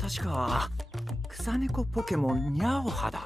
確か草猫ポケモンニャオハだ。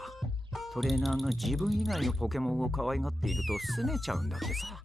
トレーナーが自分以外のポケモンを可愛がっていると拗ねちゃうんだってさ。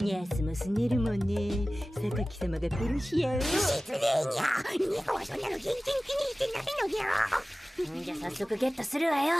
ニャースもすねるもんね。榊様が殺ルシうを失礼にゃ猫はそんなの全然気にしてないのにゃじゃあ早速ゲットするわよ。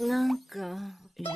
うん。なんかいい香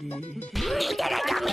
り。見てらダも